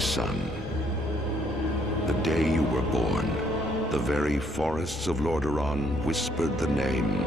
son. The day you were born, the very forests of Lordaeron whispered the name.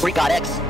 Greek God X.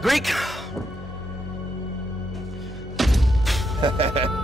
Greek!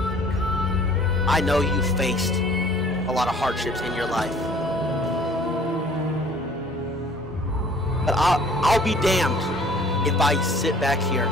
I know you faced a lot of hardships in your life. But I'll, I'll be damned if I sit back here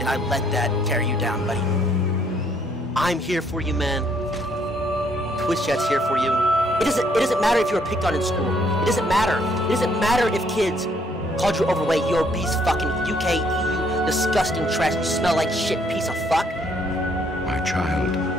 and I let that tear you down, buddy. I'm here for you, man. Twitch chat's here for you. It doesn't it doesn't matter if you were picked on in school. It doesn't matter. It doesn't matter if kids called you overweight, you obese fucking UK EU disgusting trash, you smell like shit piece of fuck. My child,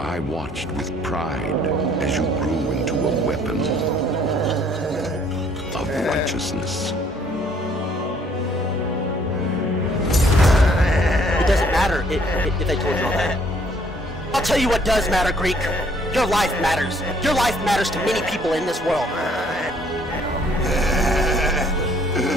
I watched with pride as you grew into a weapon of righteousness. It doesn't matter if, if they told you all that. I'll tell you what does matter, Greek. Your life matters. Your life matters to many people in this world.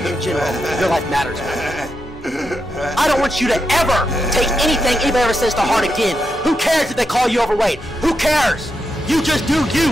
In general, your life matters. I don't want you to ever take anything anybody ever says to heart again. Who cares if they call you overweight? Who cares? You just do you.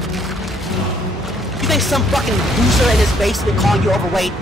You think some fucking loser in his basement calling you overweight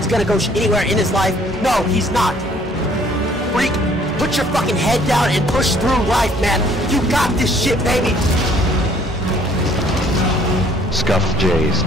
is gonna go anywhere in his life? No, he's not. Freak, put your fucking head down and push through life, man. You got this shit, baby. Scuffed Jays.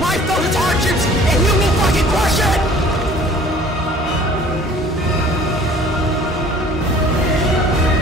Life knows its hardships, and you will fucking crush it.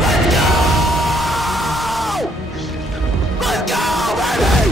Let's go! Let's go, baby!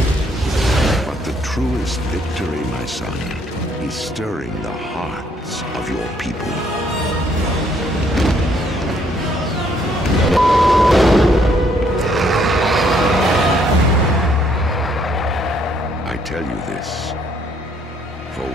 But the truest victory, my son, is stirring the hearts of your people.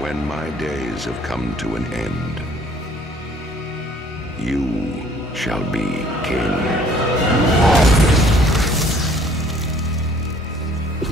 When my days have come to an end, you shall be king.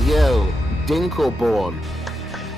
Yo, Dinkelborn.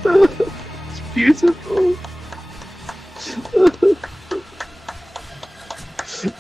It's beautiful.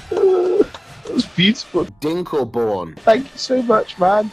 that was beautiful. Dinkelborn. Thank you so much, man.